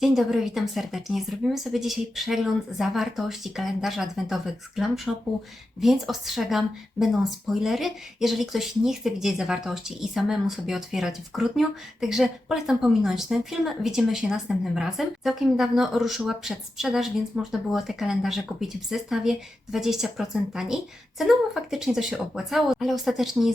Dzień dobry, witam serdecznie. Zrobimy sobie dzisiaj przegląd zawartości kalendarza adwentowych z Glam Shopu, więc ostrzegam, będą spoilery, jeżeli ktoś nie chce widzieć zawartości i samemu sobie otwierać w grudniu, także polecam pominąć ten film. Widzimy się następnym razem. Całkiem niedawno ruszyła przedsprzedaż, więc można było te kalendarze kupić w zestawie 20% taniej. Cenowo faktycznie to się opłacało, ale ostatecznie nie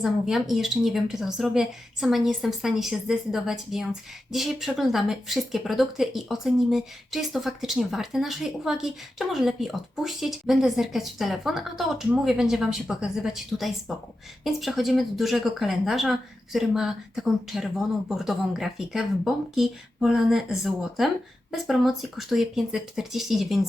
zamówiłam i jeszcze nie wiem, czy to zrobię. Sama nie jestem w stanie się zdecydować, więc dzisiaj przeglądamy wszystkie produkty i ocenimy, czy jest to faktycznie warte naszej uwagi, czy może lepiej odpuścić. Będę zerkać w telefon, a to o czym mówię będzie Wam się pokazywać tutaj z boku. Więc przechodzimy do dużego kalendarza, który ma taką czerwoną, bordową grafikę w bombki polane złotem. Bez promocji kosztuje 549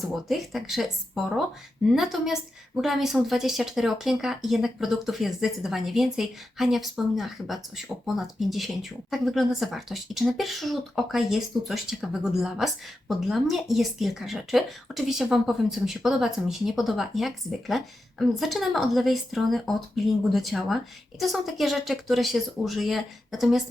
zł, także sporo. Natomiast w gramie są 24 okienka i jednak produktów jest zdecydowanie więcej. Hania wspomina chyba coś o ponad 50. Tak wygląda zawartość. I czy na pierwszy rzut oka jest tu coś ciekawego dla Was? Bo dla mnie jest kilka rzeczy. Oczywiście Wam powiem, co mi się podoba, co mi się nie podoba, jak zwykle. Em, Zaczynamy od lewej strony, od peelingu do ciała. I to są takie rzeczy, które się zużyje. Natomiast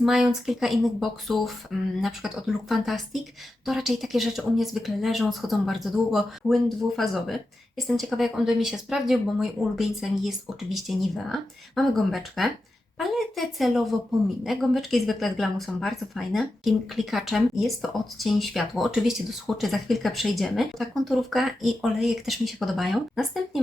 mając kilka innych boksów, mm, na przykład od Look Fantastic, to raczej takie rzeczy u mnie zwykle leżą, schodzą bardzo długo. Płyn dwufazowy. Jestem ciekawa, jak on do mnie się sprawdził, bo moim ulubieńcem jest oczywiście Nivea. Mamy gąbeczkę. Paletę celowo pominę. Gąbeczki zwykle z glamu są bardzo fajne. Takim klikaczem jest to odcień światło. Oczywiście do słuczy za chwilkę przejdziemy. Ta konturówka i olejek też mi się podobają. Następnie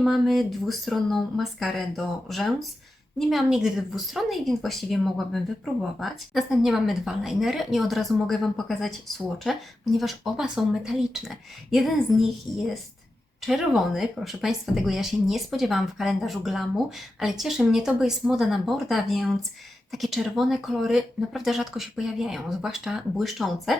mamy dwustronną maskarę do rzęs. Nie miałam nigdy dwustronnej, więc właściwie mogłabym wypróbować. Następnie mamy dwa linery i od razu mogę Wam pokazać słocze, ponieważ oba są metaliczne. Jeden z nich jest czerwony, proszę Państwa, tego ja się nie spodziewałam w kalendarzu Glamu, ale cieszy mnie to, bo jest moda na borda, więc takie czerwone kolory naprawdę rzadko się pojawiają, zwłaszcza błyszczące,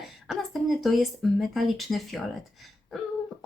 a następny to jest metaliczny fiolet.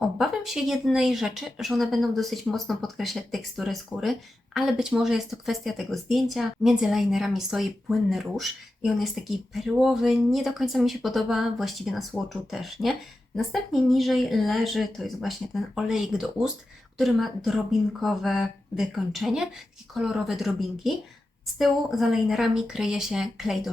Obawiam się jednej rzeczy, że one będą dosyć mocno podkreślać teksturę skóry, ale być może jest to kwestia tego zdjęcia. Między linerami stoi płynny róż i on jest taki perłowy, nie do końca mi się podoba, właściwie na słoczu też nie. Następnie niżej leży, to jest właśnie ten olejek do ust, który ma drobinkowe wykończenie, takie kolorowe drobinki. Z tyłu za linerami kryje się klej do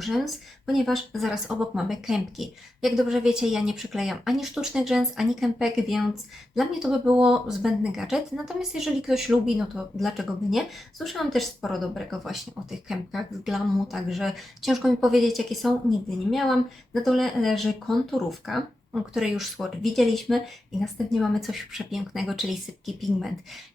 rzęs, ponieważ zaraz obok mamy kępki. Jak dobrze wiecie, ja nie przyklejam ani sztucznych rzęs, ani kępek, więc dla mnie to by było zbędny gadżet. Natomiast jeżeli ktoś lubi, no to dlaczego by nie? Słyszałam też sporo dobrego właśnie o tych kępkach z glamu, także ciężko mi powiedzieć, jakie są. Nigdy nie miałam. Na dole leży konturówka, której już swatch widzieliśmy i następnie mamy coś przepięknego, czyli sypki pigment.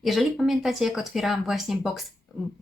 Jeżeli pamiętacie, jak otwierałam właśnie box,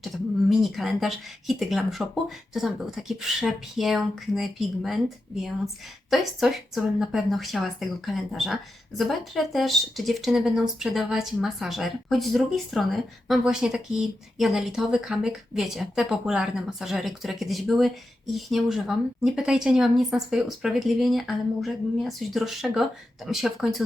czy to mini kalendarz Hity Glam Shopu, to tam był taki przepiękny pigment, więc to jest coś, co bym na pewno chciała z tego kalendarza. Zobaczę też, czy dziewczyny będą sprzedawać masażer, choć z drugiej strony mam właśnie taki jadelitowy kamyk, wiecie, te popularne masażery, które kiedyś były i ich nie używam. Nie pytajcie, nie mam nic na swoje usprawiedliwienie, ale może jakbym miała coś droższego, to bym się w końcu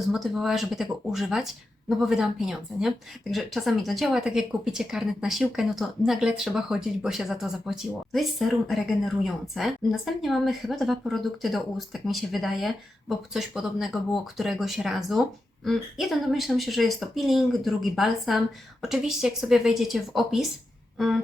zmotywowała, żeby tego używać, no bo wydam pieniądze, nie? Także czasami to działa, tak jak kupicie karnet na siłkę, no to nagle trzeba chodzić, bo się za to zapłaciło. To jest serum regenerujące. Następnie mamy chyba dwa produkty do ust, tak mi się wydaje, bo coś podobnego było któregoś razu. Mm, Jeden domyślam się, że jest to peeling, drugi balsam. Oczywiście jak sobie wejdziecie w opis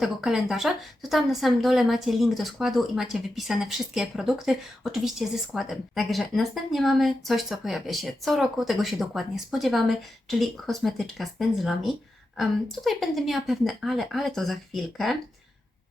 tego kalendarza, to tam na samym dole macie link do składu i macie wypisane wszystkie produkty, oczywiście ze składem. Także następnie mamy coś, co pojawia się co roku, tego się dokładnie spodziewamy, czyli kosmetyczka z pędzlami. Em, tutaj będę miała pewne ale, ale to za chwilkę.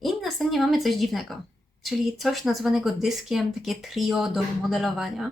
I następnie mamy coś dziwnego, czyli coś nazwanego dyskiem, takie trio do modelowania.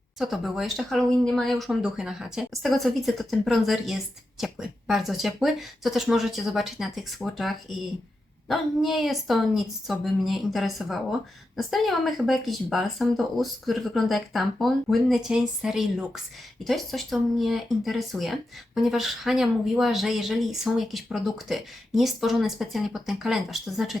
Co to było? Jeszcze Halloween nie ma, ja już mam duchy na chacie. Z tego co widzę, to ten bronzer jest ciepły, bardzo ciepły, co też możecie zobaczyć na tych swatchach i no nie jest to nic, co by mnie interesowało. Następnie mamy chyba jakiś balsam do ust, który wygląda jak tampon. Płynny cień z serii Lux. I to jest coś, co mnie interesuje, ponieważ Hania mówiła, że jeżeli są jakieś produkty nie stworzone specjalnie pod ten kalendarz, to znaczy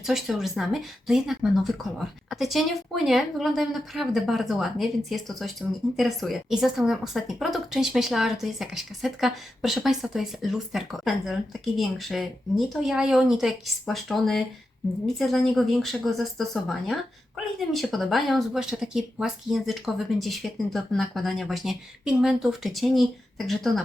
coś, co już znamy, to jednak ma nowy kolor. A te cienie w płynie wyglądają naprawdę bardzo ładnie, więc jest to coś, co mnie interesuje. I został nam ostatni produkt. Część myślała, że to jest jakaś kasetka. Proszę Państwa, to jest lusterko. Pędzel, taki większy. Ni to jajo, ni to jakiś spłaszczony widzę dla niego większego zastosowania. Kolejne mi się podobają, zwłaszcza taki płaski języczkowy będzie świetny do nakładania właśnie pigmentów czy cieni, także to na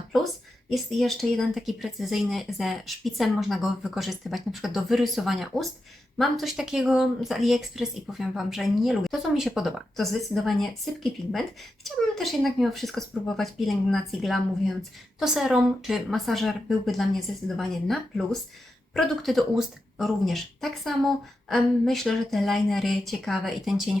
plus. Jest jeszcze jeden taki precyzyjny ze szpicem, można go wykorzystywać na przykład do wyrysowania ust. Mam coś takiego z AliExpress i powiem Wam, że nie lubię. To, co mi się podoba, to zdecydowanie sypki pigment. Chciałabym też jednak mimo wszystko spróbować pielęgnacji glamu, więc to serum czy masażer byłby dla mnie zdecydowanie na plus. Produkty do ust również tak samo. Myślę, że te linery ciekawe i ten cień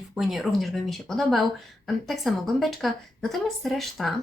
wpłynie również by mi się podobał. Tak samo gąbeczka. Natomiast reszta,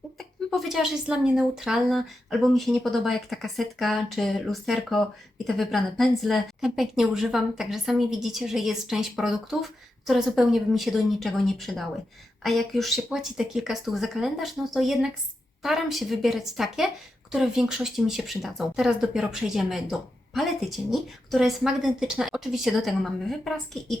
tak bym powiedziała, że jest dla mnie neutralna, albo mi się nie podoba jak ta kasetka czy lusterko i te wybrane pędzle. Kępek nie używam, także sami widzicie, że jest część produktów, które zupełnie by mi się do niczego nie przydały. A jak już się płaci te kilka stów za kalendarz, no to jednak staram się wybierać takie, które w większości mi się przydadzą. Teraz dopiero przejdziemy do palety cieni, która jest magnetyczna. Oczywiście do tego mamy wypraski i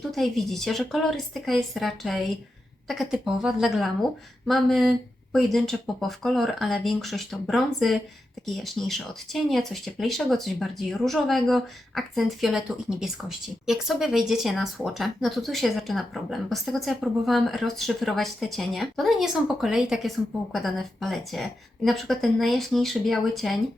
tutaj widzicie, że kolorystyka jest raczej taka typowa dla glamu. Mamy pojedyncze popow kolor, ale większość to brązy, takie jaśniejsze odcienie, coś cieplejszego, coś bardziej różowego, akcent fioletu i niebieskości. Jak sobie wejdziecie na słocze, no to tu się zaczyna problem, bo z tego co ja próbowałam rozszyfrować te cienie, to one nie są po kolei, takie są poukładane w palecie. I na przykład ten najjaśniejszy biały cień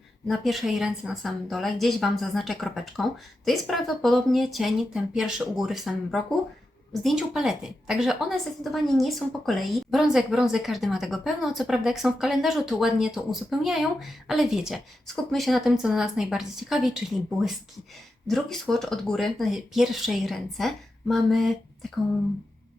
na pierwszej ręce na samym dole, gdzieś Wam zaznaczę kropeczką, to jest prawdopodobnie cień, ten pierwszy u góry w samym roku, w zdjęciu palety. Także one zdecydowanie nie są po kolei. Brązy jak brązy, każdy ma tego pełno. Co prawda, jak są w kalendarzu, to ładnie to uzupełniają, ale wiecie, skupmy się na tym, co nas najbardziej ciekawi, czyli błyski. Drugi swatch od góry, na pierwszej ręce, mamy taką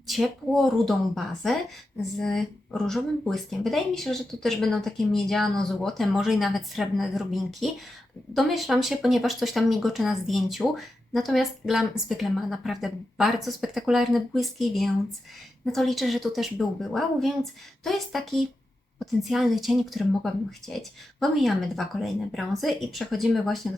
ciepło-rudą bazę z różowym błyskiem. Wydaje mi się, że tu też będą takie miedziano-złote, może i nawet srebrne drobinki. Domyślam się, ponieważ coś tam migocze na zdjęciu. Natomiast glam zwykle ma naprawdę bardzo spektakularne błyski, więc na to liczę, że tu też byłby wow, więc to jest taki potencjalny cień, który mogłabym chcieć. Pomijamy dwa kolejne brązy i przechodzimy właśnie do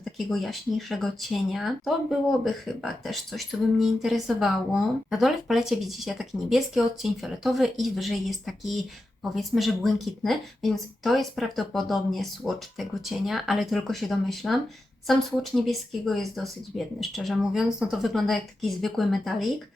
takiego jaśniejszego cienia. To byłoby chyba też coś, co by mnie interesowało. Na dole w palecie widzicie taki niebieski odcień fioletowy i wyżej jest taki powiedzmy, że błękitny, więc to jest prawdopodobnie słodcz tego cienia, ale tylko się domyślam. Sam słodcz niebieskiego jest dosyć biedny, szczerze mówiąc, no to wygląda jak taki zwykły metalik.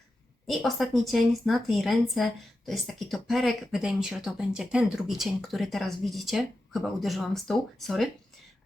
I ostatni cień na tej ręce to jest taki toperek. Wydaje mi się, że to będzie ten drugi cień, który teraz widzicie. Chyba uderzyłam w stół, sorry.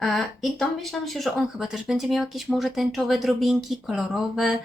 E, I domyślam się, że on chyba też będzie miał jakieś może tęczowe drobinki, kolorowe.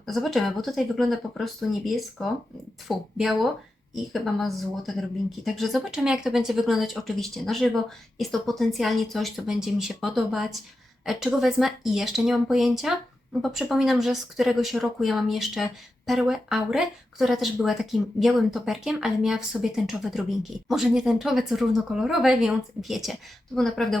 Zobaczymy, bo tutaj wygląda po prostu niebiesko, tfu, biało i chyba ma złote drobinki. Także zobaczymy, jak to będzie wyglądać oczywiście na żywo. Jest to potencjalnie coś, co będzie mi się podobać. E, Czego wezmę i jeszcze nie mam pojęcia, bo przypominam, że z któregoś roku ja mam jeszcze perłę aurę, która też była takim białym toperkiem, ale miała w sobie tęczowe drobinki. Może nie tęczowe, co równokolorowe, więc wiecie, to był naprawdę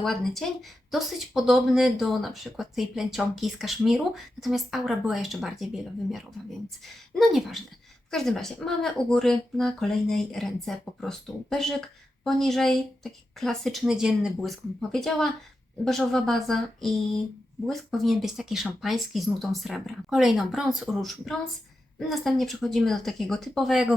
ładny cień, dosyć podobny do na przykład tej plęcionki z kaszmiru, natomiast aura była jeszcze bardziej wielowymiarowa, więc no nieważne. W każdym razie mamy u góry na kolejnej ręce po prostu beżyk, poniżej taki klasyczny dzienny błysk bym powiedziała, beżowa baza i błysk powinien być taki szampański z nutą srebra. Kolejno brąz, róż brąz. Następnie przechodzimy do takiego typowego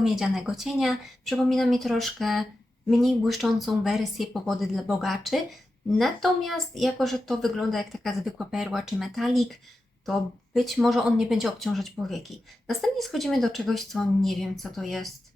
miedzianego cienia. Przypomina mi troszkę mniej błyszczącą wersję powody dla bogaczy. Natomiast jako, że to wygląda jak taka zwykła perła czy metalik, to być może on nie będzie obciążać powieki. Następnie schodzimy do czegoś, co nie wiem co to jest.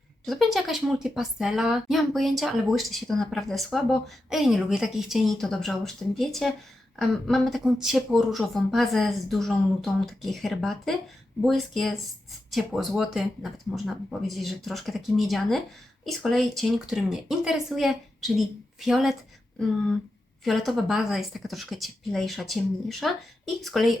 Czy to będzie jakaś multipastela? Nie mam pojęcia, ale błyszczy się to naprawdę słabo, a ja nie lubię takich cieni, to dobrze o tym wiecie. Em, Mamy taką ciepło-różową bazę z dużą nutą takiej herbaty. Błysk jest ciepło-złoty, nawet można by powiedzieć, że troszkę taki miedziany. I z kolei cień, który mnie interesuje, czyli fiolet. Mm, Fioletowa baza jest taka troszkę cieplejsza, ciemniejsza i z kolei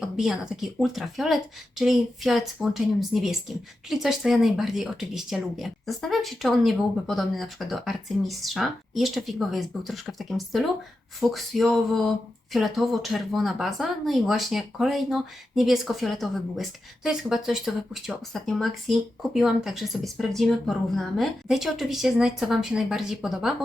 odbija na taki ultrafiolet, czyli fiolet z połączeniem z niebieskim, czyli coś, co ja najbardziej oczywiście lubię. Zastanawiam się, czy on nie byłby podobny na przykład do arcymistrza. I jeszcze figowiec był troszkę w takim stylu, fuksjowo, fioletowo-czerwona baza, no i właśnie kolejno niebiesko-fioletowy błysk. To jest chyba coś, co wypuściła ostatnio Maxi. Kupiłam, także sobie sprawdzimy, porównamy. Dajcie oczywiście znać, co Wam się najbardziej podoba, bo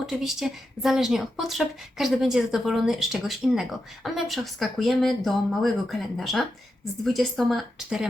oczywiście zależnie od potrzeb każdy będzie zadowolony z czegoś innego. A my przeskakujemy do małego kalendarza z 24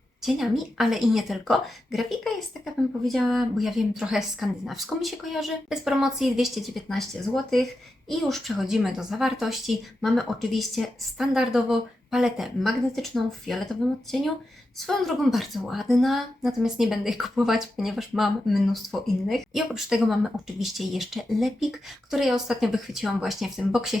cieniami, ale i nie tylko. Grafika jest taka, bym powiedziała, bo ja wiem, trochę skandynawsko mi się kojarzy. Bez promocji 219 zł i już przechodzimy do zawartości. Mamy oczywiście standardowo paletę magnetyczną w fioletowym odcieniu. Swoją drogą bardzo ładna, natomiast nie będę ich kupować, ponieważ mam mnóstwo innych. I oprócz tego mamy oczywiście jeszcze lepik, który ja ostatnio wychwyciłam właśnie w tym boksie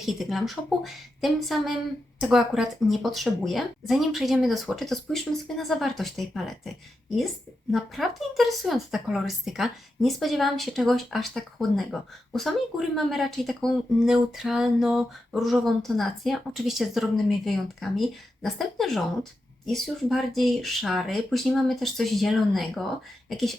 Hity Glam Shopu. Tym samym tego akurat nie potrzebuję. Zanim przejdziemy do słoczy, to spójrzmy sobie na zawartość tej palety. Jest naprawdę interesująca ta kolorystyka. Nie spodziewałam się czegoś aż tak chłodnego. U samej góry mamy raczej taką neutralno-różową tonację, oczywiście z drobnymi wyjątkami. Następny rząd jest już bardziej szary, później mamy też coś zielonego, jakiś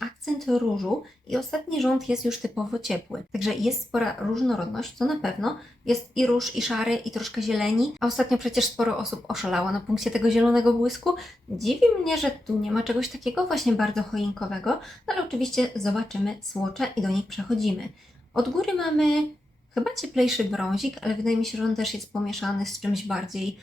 akcent różu i ostatni rząd jest już typowo ciepły. Także jest spora różnorodność, to na pewno. Jest i róż, i szary, i troszkę zieleni, a ostatnio przecież sporo osób oszalało na punkcie tego zielonego błysku. Dziwi mnie, że tu nie ma czegoś takiego właśnie bardzo choinkowego, no ale oczywiście zobaczymy słocze i do nich przechodzimy. Od góry mamy chyba cieplejszy brązik, ale wydaje mi się, że on też jest pomieszany z czymś bardziej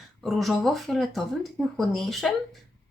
różowo-fioletowym, takim chłodniejszym.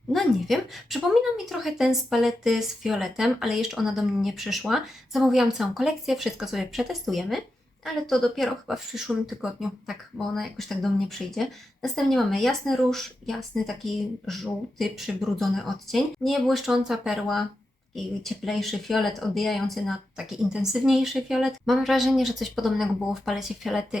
No nie wiem, przypomina mi trochę ten z palety z fioletem, ale jeszcze ona do mnie nie przyszła. Zamówiłam całą kolekcję, wszystko sobie przetestujemy, ale to dopiero chyba w przyszłym tygodniu, tak, bo ona jakoś tak do mnie przyjdzie. Następnie mamy jasny róż, jasny taki żółty, przybrudzony odcień, nie błyszcząca perła, i cieplejszy fiolet odbijający na taki intensywniejszy fiolet. Mam wrażenie, że coś podobnego było w palecie fiolety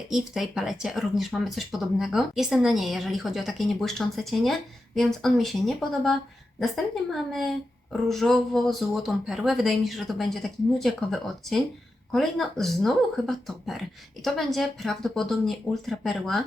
i w tej palecie również mamy coś podobnego. Jestem na nie, jeżeli chodzi o takie niebłyszczące cienie, więc on mi się nie podoba. Następnie mamy różowo-złotą perłę. Wydaje mi się, że to będzie taki nudziakowy odcień. Kolejno znowu chyba toper. I to będzie prawdopodobnie ultra perła.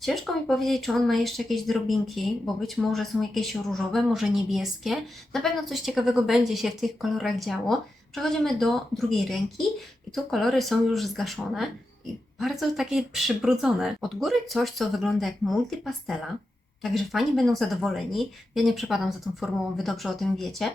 Ciężko mi powiedzieć, czy on ma jeszcze jakieś drobinki, bo być może są jakieś różowe, może niebieskie. Na pewno coś ciekawego będzie się w tych kolorach działo. Przechodzimy do drugiej ręki i tu kolory są już zgaszone i bardzo takie przybrudzone. Od góry coś, co wygląda jak multipastela, także fani będą zadowoleni. Ja nie przepadam za tą formułą, Wy dobrze o tym wiecie.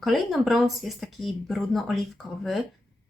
Kolejny brąz jest taki brudno-oliwkowy.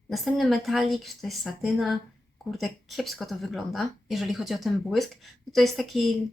Następny metalik, czy to jest satyna, kurde, kiepsko to wygląda, jeżeli chodzi o ten błysk. To jest taki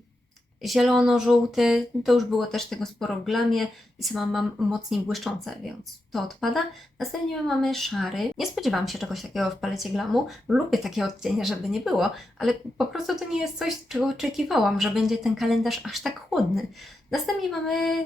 zielono-żółty, to już było też tego sporo w glamie i sama mam mocniej błyszczące, więc to odpada. Następnie mamy szary. Nie spodziewałam się czegoś takiego w palecie glamu. Lubię takie odcienie, żeby nie było, ale po prostu to nie jest coś, czego oczekiwałam, że będzie ten kalendarz aż tak chłodny. Następnie mamy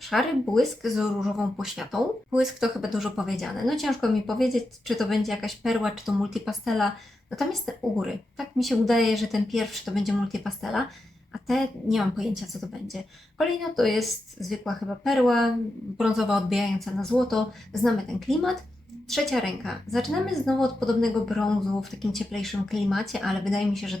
szary błysk z różową poświatą. Błysk to chyba dużo powiedziane. No ciężko mi powiedzieć, czy to będzie jakaś perła, czy to multipastela. Natomiast te u góry, tak mi się udaje, że ten pierwszy to będzie multipastela, a te nie mam pojęcia, co to będzie. Kolejno to jest zwykła chyba perła, brązowa odbijająca na złoto. Znamy ten klimat. Trzecia ręka. Zaczynamy znowu od podobnego brązu w takim cieplejszym klimacie, ale wydaje mi się, że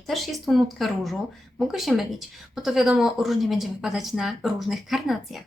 też jest tu nutka różu. Mogę się mylić, bo to wiadomo, różnie będzie wypadać na różnych karnacjach.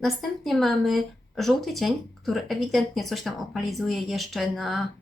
Następnie mamy żółty cień, który ewidentnie coś tam opalizuje jeszcze na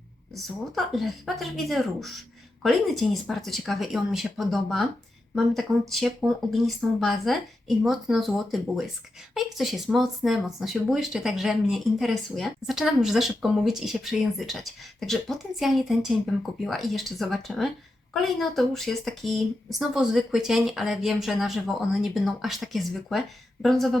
złoto, ale chyba też widzę róż. Kolejny cień jest bardzo ciekawy i on mi się podoba. Mamy taką ciepłą, ognistą bazę i mocno złoty błysk. A jak coś jest mocne, mocno się błyszczy, także mnie interesuje. Zaczynam już za szybko mówić i się przejęzyczać. Także potencjalnie ten cień bym kupiła i jeszcze zobaczymy. Kolejno to już jest taki znowu zwykły cień, ale wiem, że na żywo one nie będą aż takie zwykłe. Brązowa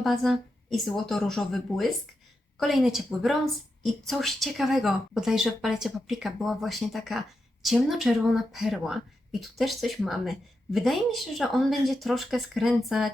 baza, i złoto-różowy błysk, kolejny ciepły brąz i coś ciekawego. Bodajże w palecie paprika była właśnie taka ciemnoczerwona perła i tu też coś mamy. Wydaje mi się, że on będzie troszkę skręcać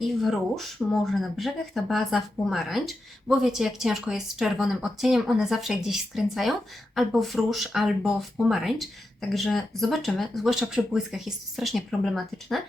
i w róż, może na brzegach ta baza w pomarańcz, bo wiecie jak ciężko jest z czerwonym odcieniem, one zawsze gdzieś skręcają, albo w róż, albo w pomarańcz, także zobaczymy, zwłaszcza przy błyskach jest to strasznie problematyczne,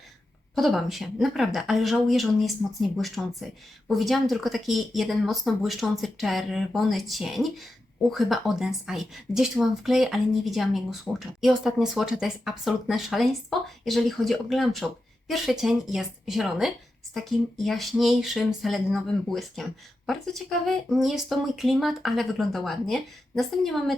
Podoba mi się, naprawdę, ale żałuję, że on nie jest mocniej błyszczący, bo widziałam tylko taki jeden mocno błyszczący czerwony cień u chyba Odens Eye. Gdzieś tu mam wkleję, ale nie widziałam jego słocza. I ostatnie słocze to jest absolutne szaleństwo, jeżeli chodzi o Glam Shop. Pierwszy cień jest zielony, z takim jaśniejszym, seledynowym błyskiem. Bardzo ciekawy, nie jest to mój klimat, ale wygląda ładnie. Następnie mamy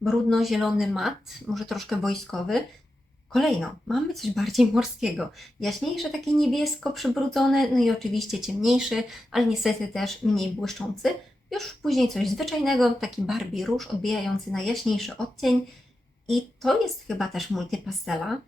brudno-zielony mat, może troszkę wojskowy, Kolejno, mamy coś bardziej morskiego. Jaśniejsze, takie niebiesko przybrudzone, no i oczywiście ciemniejszy, ale niestety też mniej błyszczący. Już później coś zwyczajnego, taki Barbie róż odbijający na jaśniejszy odcień. I to jest chyba też multipastela,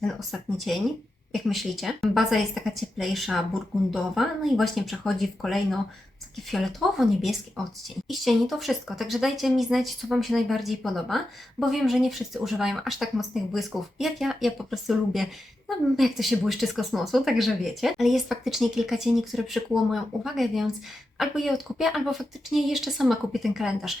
ten ostatni cień. Jak myślicie? Baza jest taka cieplejsza, burgundowa, no i właśnie przechodzi w kolejno taki fioletowo-niebieski odcień. I z cieni to wszystko, także dajcie mi znać, co Wam się najbardziej podoba, bo wiem, że nie wszyscy używają aż tak mocnych błysków jak ja. Ja po prostu lubię, no jak to się błyszczy z kosmosu, także wiecie. Ale jest faktycznie kilka cieni, które przykuło moją uwagę, więc albo je odkupię, albo faktycznie jeszcze sama kupię ten kalendarz.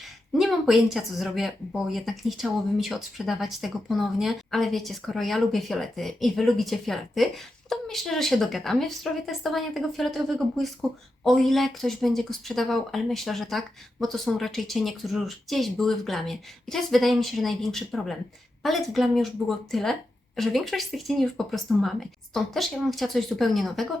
Nie mam pojęcia, co zrobię, bo jednak nie chciałoby mi się odsprzedawać tego ponownie, ale wiecie, skoro ja lubię fiolety i Wy lubicie fiolety, to myślę, że się dogadamy w sprawie testowania tego fioletowego błysku, o ile ktoś będzie go sprzedawał, ale myślę, że tak, bo to są raczej cienie, które już gdzieś były w glamie. I to jest, wydaje mi się, że największy problem. Palet w glamie już było tyle, że większość z tych cieni już po prostu mamy. Stąd też ja bym chciała coś zupełnie nowego,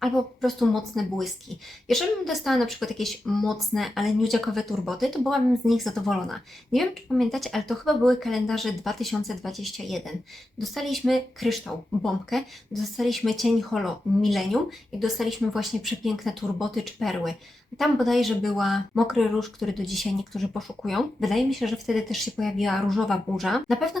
albo po prostu mocne błyski. Jeżeli bym dostała na przykład jakieś mocne, ale nudziakowe turboty, to byłabym z nich zadowolona. Nie wiem, czy pamiętacie, ale to chyba były kalendarze 2021. Dostaliśmy kryształ, bombkę, dostaliśmy cień holo milenium i dostaliśmy właśnie przepiękne turboty czy perły. Tam bodajże była mokry róż, który do dzisiaj niektórzy poszukują. Wydaje mi się, że wtedy też się pojawiła różowa burza. Na pewno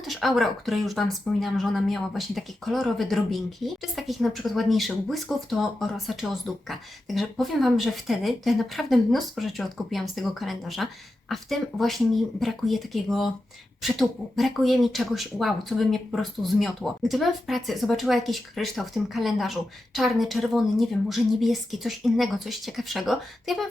też aura, o której już Wam wspominałam, że ona miała właśnie takie kolorowe drobinki. Czy z takich na przykład ładniejszych błysków to rosa czy ozdóbka. Także powiem Wam, że wtedy to ja naprawdę mnóstwo rzeczy odkupiłam z tego kalendarza, a w tym właśnie mi brakuje takiego przytupu. Brakuje mi czegoś wow, co by mnie po prostu zmiotło. Gdybym w pracy zobaczyła jakiś kryształ w tym kalendarzu, czarny, czerwony, nie wiem, może niebieski, coś innego, coś ciekawszego, to ja bym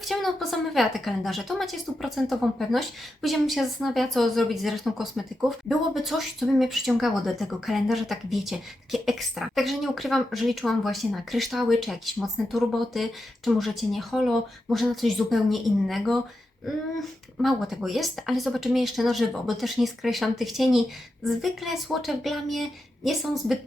wciągnął pozamawiała te kalendarze. To macie stuprocentową pewność. Bym się zastanawiała, co zrobić z resztą kosmetyków. Byłoby coś, co by mnie przyciągało do tego kalendarza, tak wiecie, takie ekstra. Także nie ukrywam, że liczyłam właśnie na kryształy, czy jakieś mocne turboty, czy może cienie holo, może na coś zupełnie innego. Mm, mało tego jest, ale zobaczymy jeszcze na żywo, bo też nie skreślam tych cieni. Zwykle słocze w glamie nie są zbyt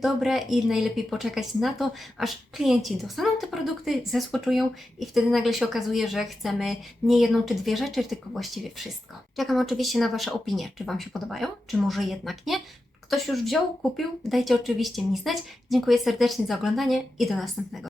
dobre i najlepiej poczekać na to, aż klienci dostaną te produkty, zesłoczują i wtedy nagle się okazuje, że chcemy nie jedną czy dwie rzeczy, tylko właściwie wszystko. Czekam oczywiście na Wasze opinie, czy Wam się podobają, czy może jednak nie. Ktoś już wziął, kupił? Dajcie oczywiście mi znać. Dziękuję serdecznie za oglądanie i do następnego.